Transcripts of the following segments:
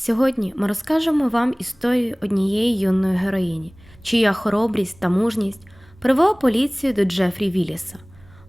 Сьогодні ми розкажемо вам історію однієї юної героїні, чия хоробрість та мужність привела поліцію до Джефрі Вілліса,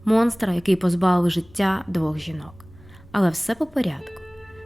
монстра, який позбавив життя двох жінок. Але все по порядку.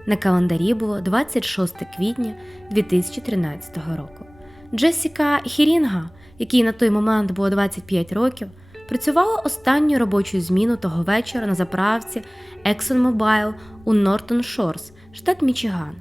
На календарі було 26 квітня 2013 року. Джесіка Хірінга, якій на той момент було 25 років, працювала останню робочу зміну того вечора на заправці ExxonMobil у Нортон Шорс, штат Мічиган.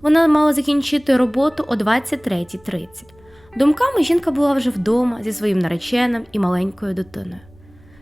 Вона мала закінчити роботу о 23.30. Думками жінка була вже вдома зі своїм нареченим і маленькою дитиною.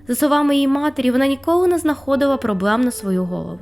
За словами її матері, вона ніколи не знаходила проблем на свою голову.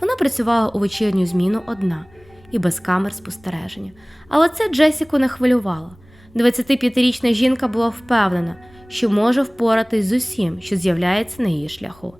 Вона працювала у вечірню зміну одна і без камер спостереження. Але це Джесіку не хвилювало. 25-річна жінка була впевнена, що може впоратись з усім, що з'являється на її шляху.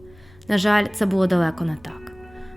На жаль, це було далеко не так.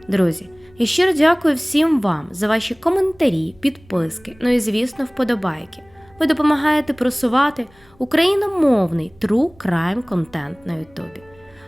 Друзі, я щиро дякую всім вам за ваші коментарі, підписки, ну і, звісно, вподобайки. Ви допомагаєте просувати україномовний true crime контент на Ютубі.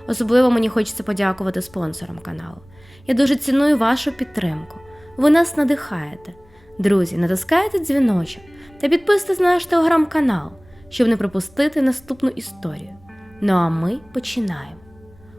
Особливо мені хочеться подякувати спонсорам каналу. Я дуже ціную вашу підтримку. Ви нас надихаєте. Друзі, натискайте дзвіночок та підписуйтесь на наш телеграм-канал, щоб не пропустити наступну історію. Ну а ми починаємо.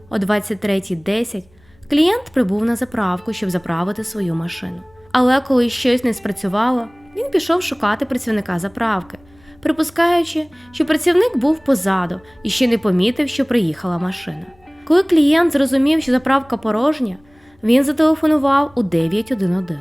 О 23.10 клієнт прибув на заправку, щоб заправити свою машину. Але коли щось не спрацювало, він пішов шукати працівника заправки, припускаючи, що працівник був позаду і ще не помітив, що приїхала машина. Коли клієнт зрозумів, що заправка порожня, він зателефонував у 911.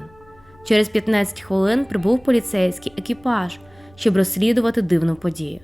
Через 15 хвилин прибув поліцейський екіпаж, щоб розслідувати дивну подію.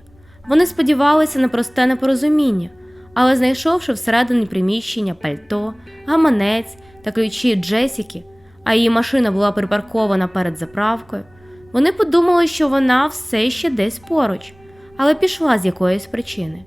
Вони сподівалися на просте непорозуміння, але знайшовши всередині приміщення пальто, гаманець та ключі Джесіки, а її машина була припаркована перед заправкою, вони подумали, що вона все ще десь поруч, але пішла з якоїсь причини.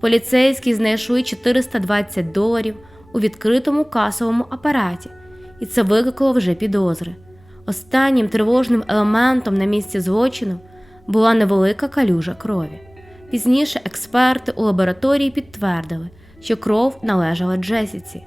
Поліцейські знайшли 420 доларів у відкритому касовому апараті, і це викликало вже підозри. Останнім тривожним елементом на місці злочину була невелика калюжа крові. Пізніше експерти у лабораторії підтвердили, що кров належала Джесіці.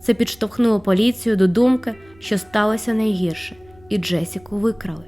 Це підштовхнуло поліцію до думки, що сталося найгірше, і Джесіку викрали.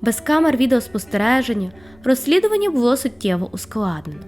Без камер відеоспостереження розслідування було суттєво ускладнено.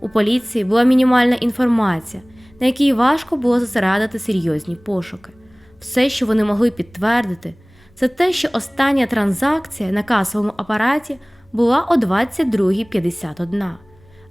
У поліції була мінімальна інформація, на якій важко було зосередити серйозні пошуки. Все, що вони могли підтвердити, це те, що остання транзакція на касовому апараті була о 22.51,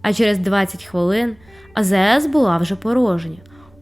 а через 20 хвилин АЗС була вже порожня.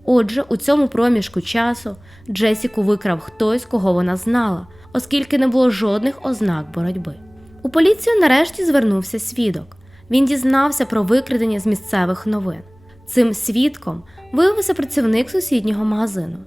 Отже, у цьому проміжку часу Джесіку викрав хтось, кого вона знала, оскільки не було жодних ознак боротьби. У поліцію нарешті звернувся свідок. Він дізнався про викрадення з місцевих новин. Цим свідком виявився працівник сусіднього магазину.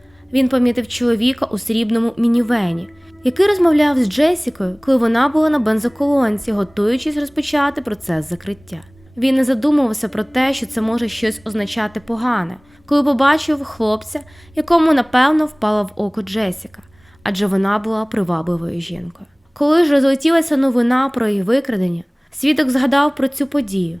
Він помітив чоловіка у срібному мінівені, який розмовляв з Джесікою, коли вона була на бензоколонці, готуючись розпочати процес закриття. Він не задумувався про те, що це може щось означати погане, коли побачив хлопця, якому напевно впала в око Джесіка, адже вона була привабливою жінкою. Коли ж розлетілася новина про її викрадення, свідок згадав про цю подію,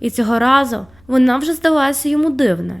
і цього разу вона вже здалася йому дивною.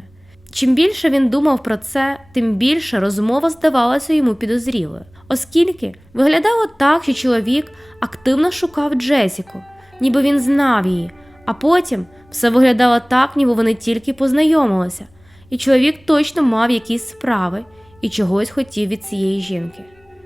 Чим більше він думав про це, тим більше розмова здавалася йому підозрілою, оскільки виглядало так, що чоловік активно шукав Джесіку, ніби він знав її, а потім все виглядало так, ніби вони тільки познайомилися, і чоловік точно мав якісь справи і чогось хотів від цієї жінки.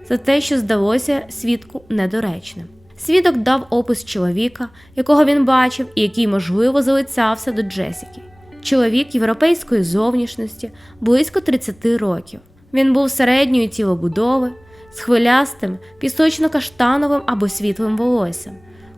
Це те, що здалося свідку недоречним. Свідок дав опис чоловіка, якого він бачив і який, можливо, залицявся до Джесіки. Чоловік європейської зовнішності близько 30 років. Він був середньої тілобудови, з хвилястим, пісочно-каштановим або світлим волоссям,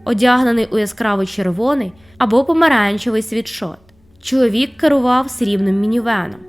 одягнений у яскраво червоний або помаранчевий світшот. Чоловік керував срібним мінівеном.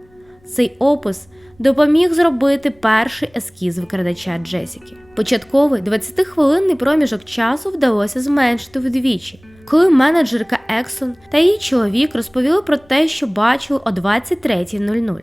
Цей опис допоміг зробити перший ескіз викрадача Джесіки. Початковий 20-хвилинний проміжок часу вдалося зменшити вдвічі, коли менеджерка Ексон та її чоловік розповіли про те, що бачили о 23.00.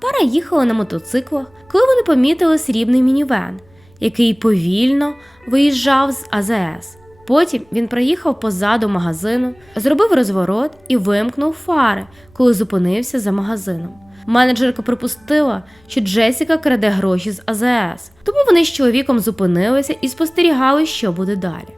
Пара їхала на мотоциклах, коли вони помітили срібний мінівен, який повільно виїжджав з АЗС. Потім він проїхав позаду магазину, зробив розворот і вимкнув фари, коли зупинився за магазином. Менеджерка припустила, що Джесіка краде гроші з АЗС, тому вони з чоловіком зупинилися і спостерігали, що буде далі.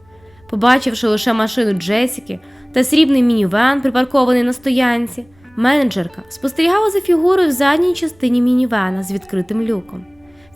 Побачивши лише машину Джесіки та срібний мінівен, припаркований на стоянці, менеджерка спостерігала за фігурою в задній частині мінівена з відкритим люком.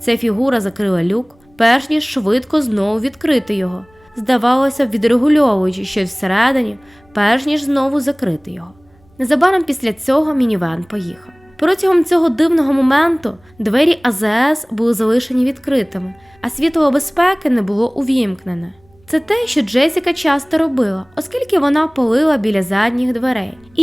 Ця фігура закрила люк, перш ніж швидко знову відкрити його. Здавалося відрегульовуючи щось всередині, перш ніж знову закрити його. Незабаром після цього мінівен поїхав. Протягом цього дивного моменту двері АЗС були залишені відкритими, а світло безпеки не було увімкнене. Це те, що Джесіка часто робила, оскільки вона полила біля задніх дверей і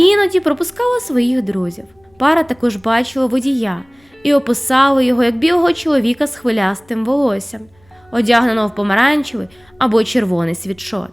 іноді пропускала своїх друзів. Пара також бачила водія і описала його як білого чоловіка з хвилястим волоссям, одягненого в помаранчевий або червоний світшот.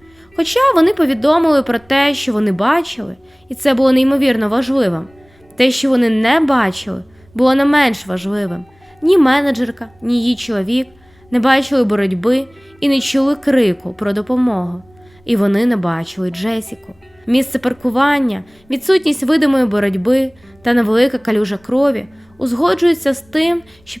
Хоча вони повідомили про те, що вони бачили, і це було неймовірно важливим. Те, що вони не бачили, було не менш важливим. Ні менеджерка, ні її чоловік не бачили боротьби і не чули крику про допомогу. І вони не бачили Джесіку. Місце паркування, відсутність видимої боротьби та невелика калюжа крові узгоджуються з тим, що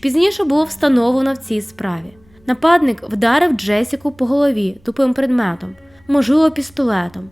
пізніше було встановлено в цій справі. Нападник вдарив Джесіку по голові тупим предметом, можливо, пістолетом.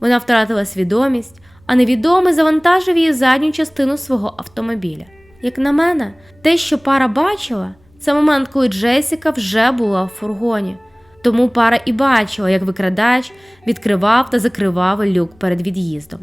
Вона втратила свідомість, а невідомий завантажив її задню частину свого автомобіля. Як на мене, те, що пара бачила, це момент, коли Джесіка вже була в фургоні. Тому пара і бачила, як викрадач відкривав та закривав люк перед від'їздом.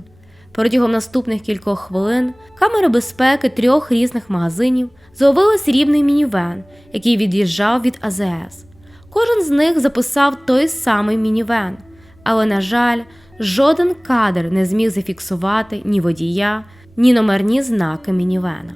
Протягом наступних кількох хвилин камери безпеки трьох різних магазинів зловили срібний мінівен, який від'їжджав від АЗС. Кожен з них записав той самий мінівен, але, на жаль, жоден кадр не зміг зафіксувати ні водія, ні номерні знаки мінівена.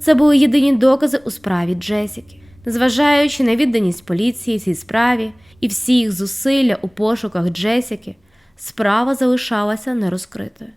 Це були єдині докази у справі Джесіки. Незважаючи на відданість поліції цій справі і всі їх зусилля у пошуках Джесіки, справа залишалася нерозкритою.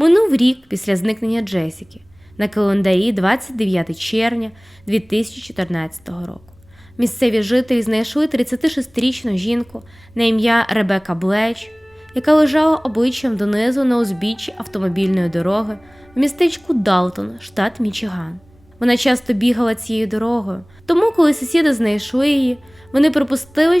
Минув рік після зникнення Джесіки на календарі 29 червня 2014 року. Місцеві жителі знайшли 36-річну жінку на ім'я Ребека Блеч, яка лежала обличчям донизу на узбіччі автомобільної дороги в містечку Далтон, штат Мічиган. Вона часто бігала цією дорогою, тому, коли сусіди знайшли її, вони припустили,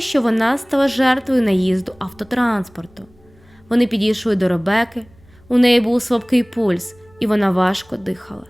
що вона стала жертвою наїзду автотранспорту. Вони підійшли до Ребеки, у неї був слабкий пульс, і вона важко дихала.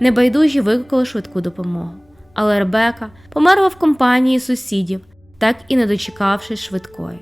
Небайдужі викликали швидку допомогу, але Ребека померла в компанії сусідів, так і не дочекавшись швидкої.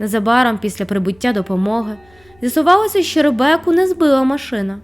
Незабаром після прибуття допомоги з'ясувалося, що Ребеку не збила машина.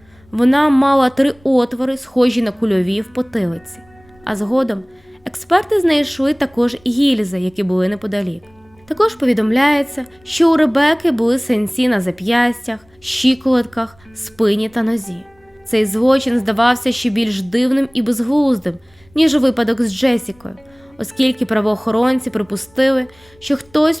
Вона мала три отвори, схожі на кульові в потилиці, а згодом експерти знайшли також гільзи, які були неподалік. Також повідомляється, що у Ребеки були сенсі на зап'ястях, щиколотках, спині та нозі. Цей злочин здавався ще більш дивним і безглуздим, ніж випадок з Джесікою, оскільки правоохоронці припустили, що хтось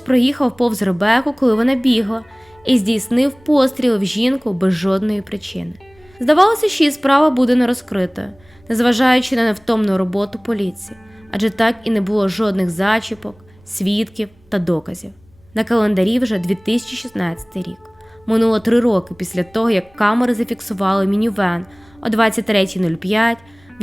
проїхав повз Ребеку, коли вона бігла, і здійснив постріл в жінку без жодної причини. Здавалося, що її справа буде не розкритою, незважаючи на невтомну роботу поліції, адже так і не було жодних зачіпок, свідків та доказів. На календарі вже 2016 рік. Минуло три роки після того, як камери зафіксували мінівен о 23.05, в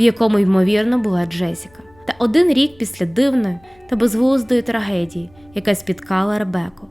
якому ймовірно була Джесіка, та один рік після дивної та безглуздої трагедії, яка спіткала Ребеку.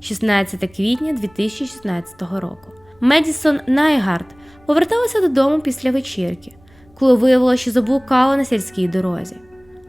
16 квітня 2016 року. Медісон Найгард поверталася додому після вечірки, коли виявила, що заблукала на сільській дорозі.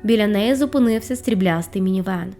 Біля неї зупинився стріблястий мінівен.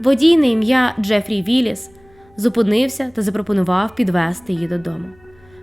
Водій на ім'я Джефрі Віліс зупинився та запропонував підвести її додому.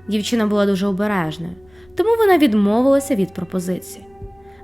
Дівчина була дуже обережною, тому вона відмовилася від пропозиції,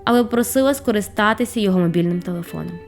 але попросила скористатися його мобільним телефоном.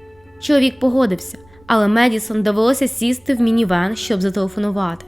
Чоловік погодився, але Медісон довелося сісти в мінівен, щоб зателефонувати.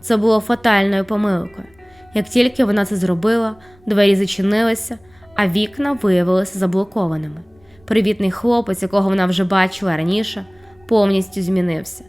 Це було фатальною помилкою. Як тільки вона це зробила, двері зачинилися, а вікна виявилися заблокованими. Привітний хлопець, якого вона вже бачила раніше, повністю змінився.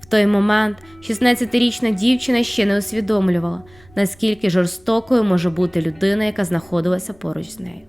В той момент 16-річна дівчина ще не усвідомлювала, наскільки жорстокою може бути людина, яка знаходилася поруч з нею.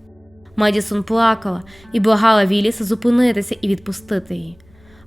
Медісон плакала і благала Віліса зупинитися і відпустити її,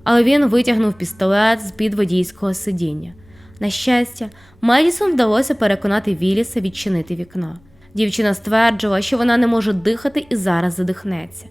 але він витягнув пістолет з під водійського сидіння. На щастя, Медісон вдалося переконати Віліса відчинити вікно. Дівчина стверджувала, що вона не може дихати і зараз задихнеться.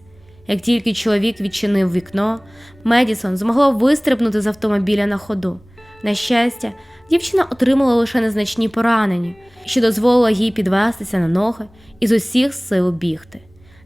Як тільки чоловік відчинив вікно, Медісон змогла вистрибнути з автомобіля на ходу. На щастя, дівчина отримала лише незначні поранення, що дозволило їй підвестися на ноги і з усіх сил бігти.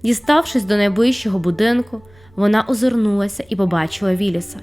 Діставшись до найближчого будинку, вона озирнулася і побачила Віліса.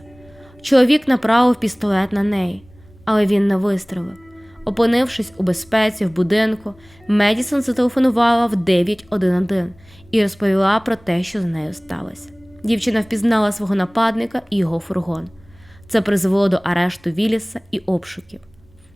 Чоловік направив пістолет на неї, але він не вистрелив. Опинившись у безпеці в будинку, Медісон зателефонувала в 911 і розповіла про те, що з нею сталося. Дівчина впізнала свого нападника і його фургон. Це призвело до арешту Віліса і обшуків.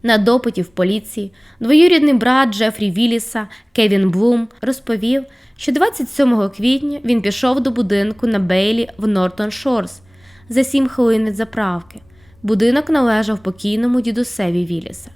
На допиті в поліції двоюрідний брат Джефрі Віліса Кевін Блум розповів, що 27 квітня він пішов до будинку на Бейлі в Нортон Шорс за сім хвилин заправки. Будинок належав покійному дідусеві Віліса.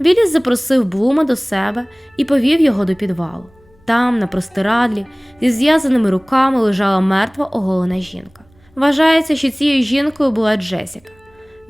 Віліс запросив Блума до себе і повів його до підвалу. Там, на простирадлі, зі зв'язаними руками лежала мертва оголена жінка. Вважається, що цією жінкою була Джесіка.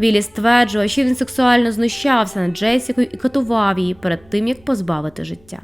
Вілі стверджував, що він сексуально знущався над Джесікою і катував її перед тим, як позбавити життя.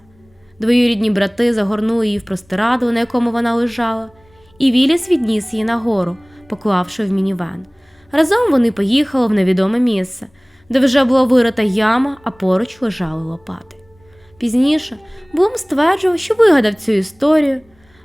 Двоюрідні брати загорнули її в простирадло, на якому вона лежала, і Віліс відніс її нагору, поклавши в мінівен. Разом вони поїхали в невідоме місце, де вже була вирита яма, а поруч лежали лопати. Пізніше Блум стверджував, що вигадав цю історію,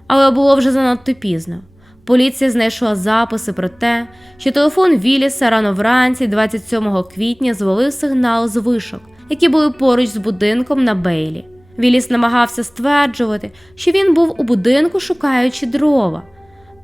але було вже занадто пізно. Поліція знайшла записи про те, що телефон Віліса рано вранці, 27 квітня, звалив сигнал з вишок, які були поруч з будинком на Бейлі. Віліс намагався стверджувати, що він був у будинку, шукаючи дрова.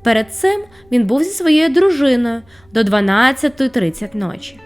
Перед цим він був зі своєю дружиною до 12.30 ночі.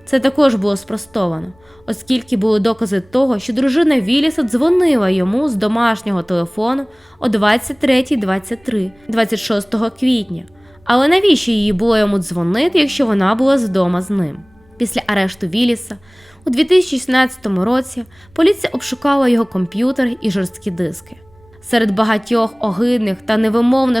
Це також було спростовано, оскільки були докази того, що дружина Віліса дзвонила йому з домашнього телефону о 23.23 26 квітня. Але навіщо їй було йому дзвонити, якщо вона була вдома з ним? Після арешту Віліса у 2016 році поліція обшукала його комп'ютер і жорсткі диски. Серед багатьох огидних та невимовно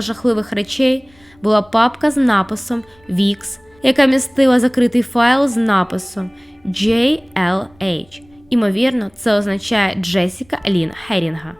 жахливих речей була папка з написом VIX, яка містила закритий файл з написом JLH. Імовірно, це означає Джесіка Лін Херінга.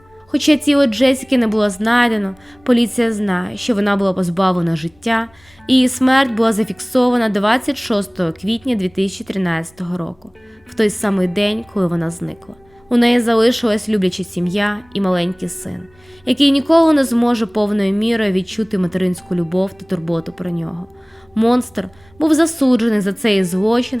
Хоча тіло Джесіки не було знайдено, поліція знає, що вона була позбавлена життя, і її смерть була зафіксована 26 квітня 2013 року, в той самий день, коли вона зникла. У неї залишилась любляча сім'я і маленький син, який ніколи не зможе повною мірою відчути материнську любов та турботу про нього. Монстр був засуджений за цей злочин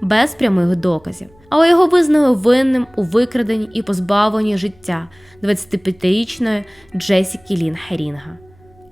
без прямих доказів, але його визнали винним у викраденні і позбавленні життя 25-річної Джесіки Лін Херінга.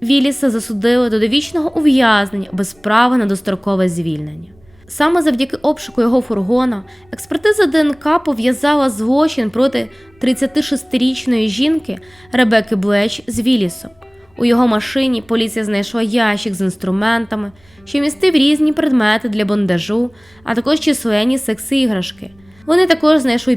Віліса засудили до довічного ув'язнення без права на дострокове звільнення. Саме завдяки обшуку його фургона експертиза ДНК пов'язала злочин проти 36-річної жінки Ребекки Блеч з Вілісом. У його машині поліція знайшла ящик з інструментами, що містив різні предмети для бондажу, а також численні секси-іграшки. Вони також знайшли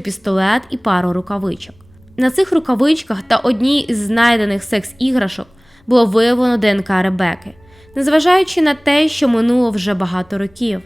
пістолет і пару рукавичок. На цих рукавичках та одній із знайдених секс-іграшок було виявлено ДНК Ребеки, незважаючи на те, що минуло вже багато років.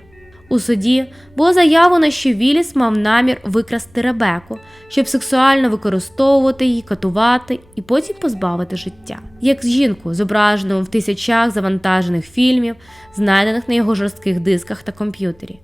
У суді було заявлено, що Віліс мав намір викрасти Ребеку, щоб сексуально використовувати її, катувати і потім позбавити життя, як жінку, зображену в тисячах завантажених фільмів, знайдених на його жорстких дисках та комп'ютері.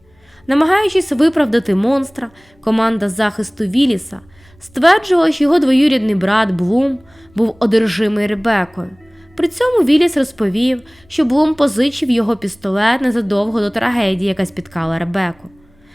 Намагаючись виправдати монстра, команда захисту Віліса стверджувала, що його двоюрідний брат Блум був одержимий Ребекою. При цьому Віліс розповів, що Блум позичив його пістолет незадовго до трагедії, яка спіткала Ребеку.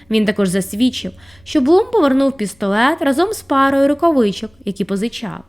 Він також засвідчив, що Блум повернув пістолет разом з парою рукавичок, які позичав.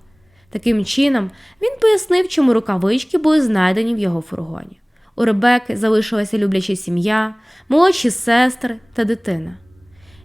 Таким чином, він пояснив, чому рукавички були знайдені в його фургоні. У Ребеки залишилася любляча сім'я, молодші сестри та дитина,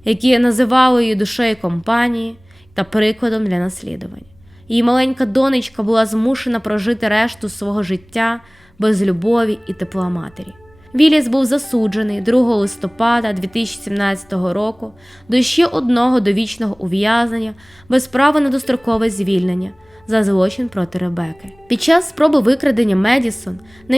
які називали її душею компанії та прикладом для наслідування. Її маленька донечка була змушена прожити решту свого життя без любові і тепла матері. Віліс був засуджений 2 листопада 2017 року до ще одного довічного ув'язнення без права на дострокове звільнення за злочин проти Ребеки. Під час спроби викрадення Медісон на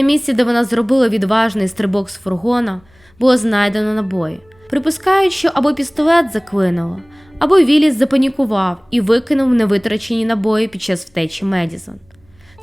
місці, де вона зробила відважний стрибок з фургона, було знайдено набої. Припускають, що або пістолет заклинило, або Віліс запанікував і викинув невитрачені набої під час втечі Медісон.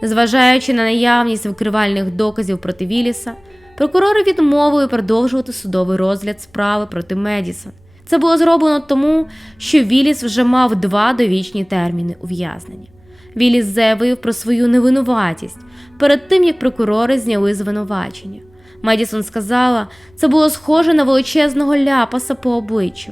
Незважаючи на наявність викривальних доказів проти Віліса, прокурори відмовили продовжувати судовий розгляд справи проти Медісон. Це було зроблено тому, що Віліс вже мав два довічні терміни ув'язнення. Віліс заявив про свою невинуватість перед тим, як прокурори зняли звинувачення. Медісон сказала, це було схоже на величезного ляпаса по обличчю.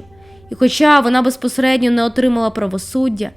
І хоча вона безпосередньо не отримала правосуддя,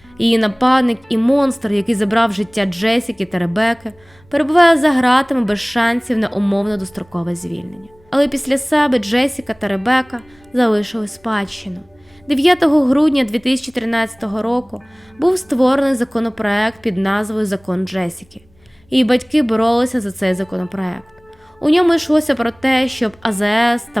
її нападник і монстр, який забрав життя Джесіки та Ребеки, перебуває за гратами без шансів на умовно дострокове звільнення. Але після себе Джесіка та Ребека залишили спадщину. 9 грудня 2013 року був створений законопроект під назвою Закон Джесіки. Її батьки боролися за цей законопроект. У ньому йшлося про те, щоб АЗС та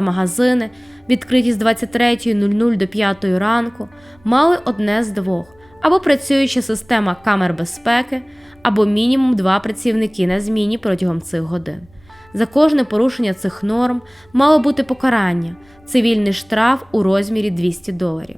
магазини, відкриті з 23.00 до 5 ранку, мали одне з двох або працююча система камер безпеки, або мінімум два працівники на зміні протягом цих годин. За кожне порушення цих норм мало бути покарання, цивільний штраф у розмірі 200 доларів.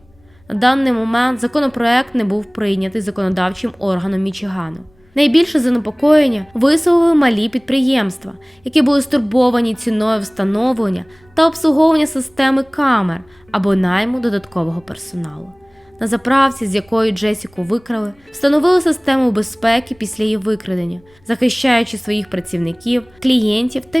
На даний момент законопроект не був прийнятий законодавчим органом Мічигану. Найбільше занепокоєння висловили малі підприємства, які були стурбовані ціною встановлення та обслуговування системи камер або найму додаткового персоналу. На заправці, з якої Джесіку викрали, встановили систему безпеки після її викрадення, захищаючи своїх працівників, клієнтів та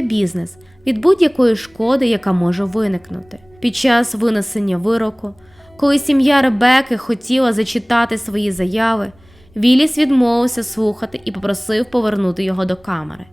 бізнес від будь-якої шкоди, яка може виникнути. Під час винесення вироку, коли сім'я Ребеки хотіла зачитати свої заяви, Віліс відмовився слухати і попросив повернути його до камери.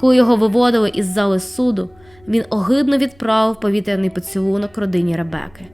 Коли його виводили із зали суду, він огидно відправив повітряний поцілунок родині Ребеки.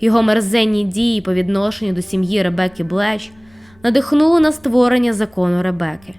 Його мерзенні дії по відношенню до сім'ї Ребеки Блеч надихнули на створення закону Ребеки.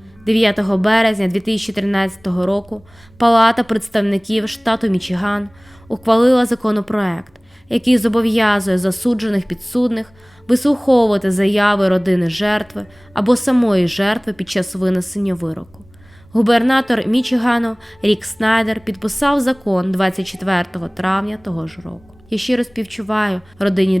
9 березня 2013 року Палата представників штату Мічиган ухвалила законопроект, який зобов'язує засуджених підсудних вислуховувати заяви родини жертви або самої жертви під час винесення вироку. Губернатор Мічигану Рік Снайдер підписав закон 24 травня того ж року. Я щиро співчуваю родині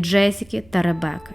Джесіки та Ребеки.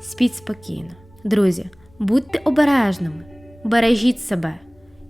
Спіть спокійно. Друзі, будьте обережними, бережіть себе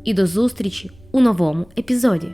і до зустрічі у новому епізоді.